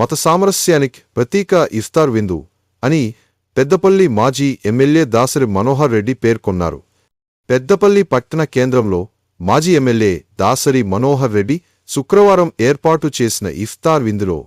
మత సామరస్యానికి ప్రతీక ఇఫ్తార్ విందు అని పెద్దపల్లి మాజీ ఎమ్మెల్యే దాసరి మనోహర్ రెడ్డి పేర్కొన్నారు. పెద్దపల్లి పట్టణ కేంద్రంలో మాజీ ఎమ్మెల్యే దాసరి మనోహర్ రెడ్డి శుక్రవారం ఏర్పాటు చేసిన ఇఫ్తార్ విందులో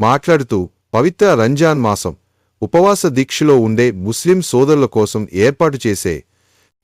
మాట్లాడుతూ పవిత్ర రంజాన్ మాసం ఉపవాస దీక్షలో ఉండే ముస్లిం సోదరుల కోసం ఏర్పాటు చేసే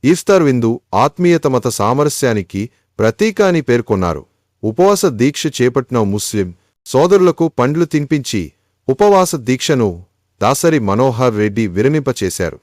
ఇఫ్తార్ విందు ఆత్మీయత మత సామరస్యానికి ప్రతీక అని పేర్కొన్నారు. ఉపవాస దీక్ష చేపట్టిన ముస్లిం సోదరులకు పండ్లు తినిపించి ఉపవాస దీక్షను దాసరి మనోహర్ రెడ్డి విరమింపచేశారు.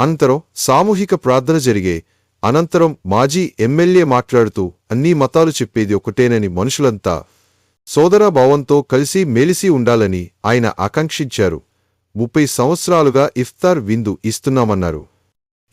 అనంతరం సామూహిక ప్రార్థన జరిగే అనంతరం మాజీ ఎమ్మెల్యే మాట్లాడుతూ అన్ని మతాలు చెప్పేది ఒకటేనని మనుషులంతా సోదరభావంతో కలిసి మెలిసి ఉండాలని ఆయన ఆకాంక్షించారు. ముప్పై సంవత్సరాలుగా ఇఫ్తార్ విందు ఇస్తున్నామన్నారు.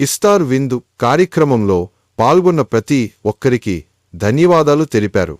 ఇఫ్తార్ విందు కార్యక్రమంలో పాల్గొన్న ప్రతి ఒక్కరికి ధన్యవాదాలు తెలిపారు.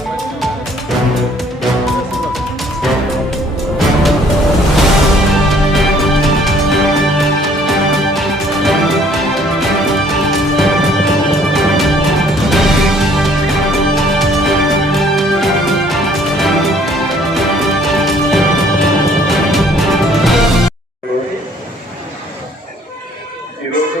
ఈరోజు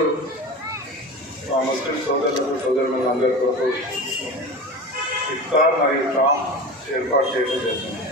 మా ముస్లిం సోదరులకు సోదరులకు అందరి కొరకు ఇఫ్తార్ మరియు టామ్ ఏర్పాటు చేయడం జరిగింది.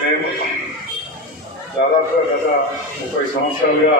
మేము దాదాపుగా గత ముప్పై సంవత్సరాలుగా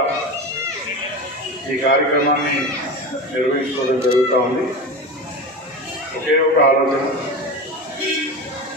ఈ కార్యక్రమాన్ని నిర్వహించుకోవడం జరుగుతూ ఉంది. ఒకే ఒక ఆలోచన.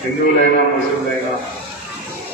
హిందువులైనా ముస్లింలైనా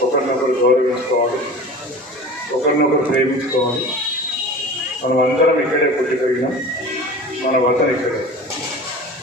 ఒకరినొకరు గౌరవించుకోవాలి. ఒకరినొకరు ప్రేమించుకోవాలి. మనం అందరం ఇక్కడే పుట్టి పెరిగినాం మన వతన ఇక్కడే.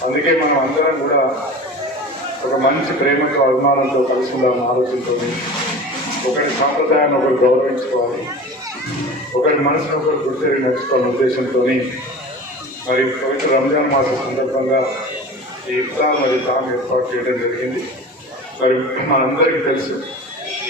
అందుకే మనం అందరం కూడా ఒక మంచి ప్రేమతో అభిమానంతో కలిసి ఉండాలని ఆలోచనతో ఒకరి సాంప్రదాయాన్ని ఒకరు గౌరవించుకోవాలి. ఒకరి మనసును ఒకరు గుర్తెరి నడుచుకోవాలనే ఉద్దేశంతో మరి పవిత్ర రంజాన్ మాస సందర్భంగా ఈ ఇఫ్తార్ మరియు తాము ఏర్పాటు చేయడం జరిగింది. మరి మనందరికీ తెలుసు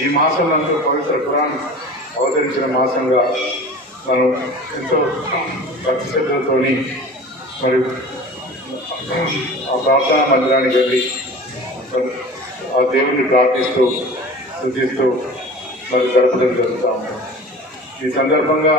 ఈ మాసంలో అందరూ పవిత్ర పురాణం అవతరించిన మాసంగా మనం ఎంతో భక్తిశ్రద్ధలతో మరి ఆ ప్రార్థనా మందిరానికి వెళ్ళి ఆ దేవుడిని ప్రార్థిస్తూ స్థుతిస్తూ మరి గడపడం జరుగుతాము ఈ సందర్భంగా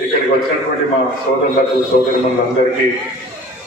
ఇక్కడికి వచ్చినటువంటి మా సోదరులకు సోదరిమణులందరికీ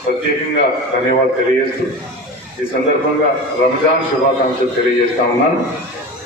ప్రత్యేకంగా ధన్యవాదాలు తెలియజేస్తూ ఈ సందర్భంగా రంజాన్ శుభాకాంక్షలు తెలియజేస్తా ఉన్నాను.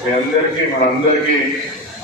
మీ అందరికీ మనందరికీ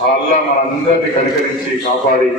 ఆ అల్లా మనందరినీ కనికరించి కాపాడి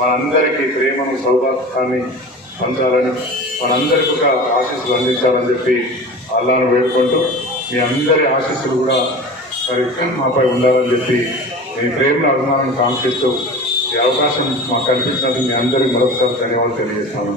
మనందరికీ ప్రేమను సౌభాగ్యాన్ని పంచాలని మనందరికీ ఒక ఆశీస్సులు అందించాలని చెప్పి అల్లాను వేడుకుంటూ మీ అందరి ఆశీస్సులు కూడా మరి మాపై ఉండాలని చెప్పి మీ ప్రేమను అభిమానం కాంక్షిస్తూ ఈ అవకాశం మాకు కల్పించినందుకు మీ అందరికీ మరొకసారి ధన్యవాదాలు తెలియజేస్తాను